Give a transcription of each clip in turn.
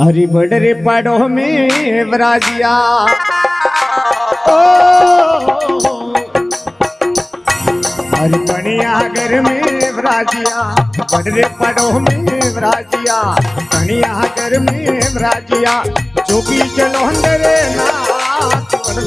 हरी बडरे पड़ो में वराजिया। ओ, हरी कणिया घर में वराजिया। बडरे पाड़ो में वराजिया। कणिया घर में वराजिया। जो भी चलो अंदर नाथ बड़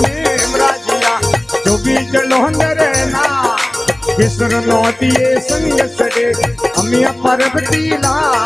में वराजिया। जो भी चलो अंदर नाथ किसर नौतिये संग सड़े। हमिया पर्वतीला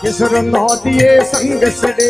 किसर नौतिये संग सड़े।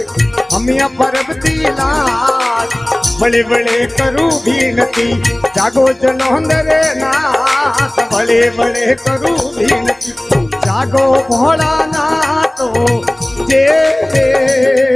हमिया पर्वतीला बड़े बड़े करू भीनती। जागो जलोंदरे नाथ बड़े बड़े करू भीनती। जागो भोला नाथ तो जे जे।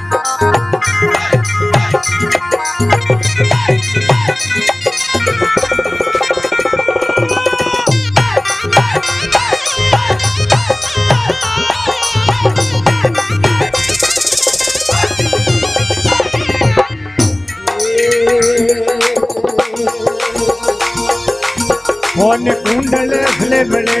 कुंडले भले भले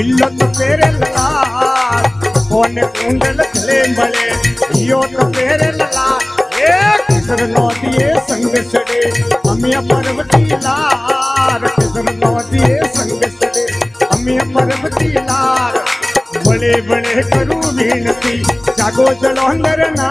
इल्लो तो तेरे ललार कोने कुंडले भले भले यो तो तेरे ललार एक किसर नौटिए संग चले अम्मिया पर्वती लार। किसर नौटिए संग चले अम्मिया पर्वती लार। बले बले करूँ भीनती जागो जलोंगर ना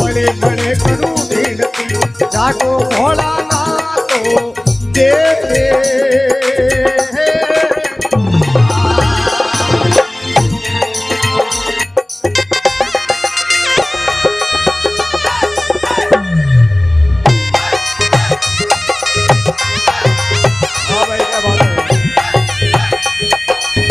बड़े बले करू भीनती जागो भोला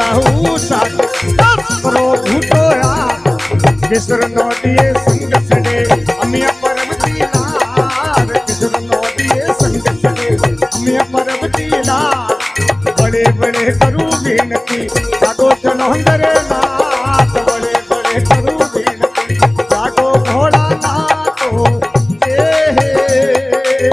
पेरण खड़ाऊ साकड़ी सकरो घूटोया किसर नोदिए संग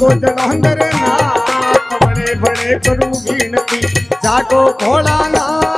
जागो जलंधर नाथ बड़े बड़े करू विनती जागो भोला नाथ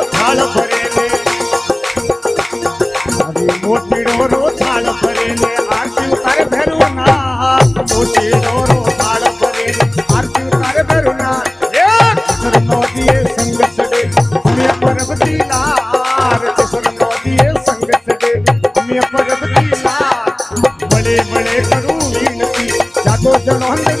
Yo no ando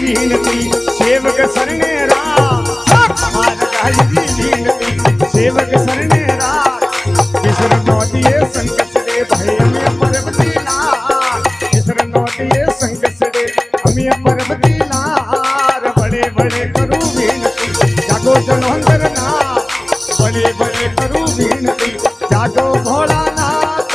सेवक सरने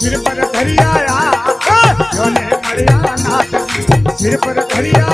सिर पर धरिया हाँ। नाथ जी सिर पर धरिया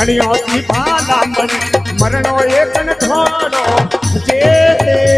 अणियों की पाला मरण थोड़ो जे,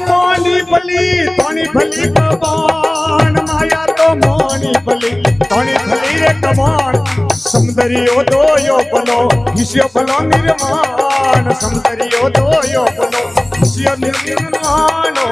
મોની ભલી ધણી ભલી કમાણ માયા તો મોની ભલી ધણી ભલી રે કમાણ સમદરિયો દોયો ભલો હિસ્યો ભલો નિર્માણ સમદરિયો દોયો ભલો હિસ્યો નિર્માણો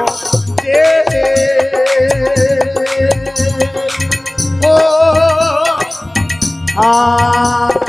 જે ઓ આ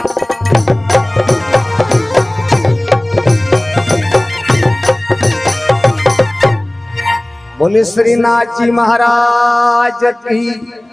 बोले श्रीनाथ जी महाराज की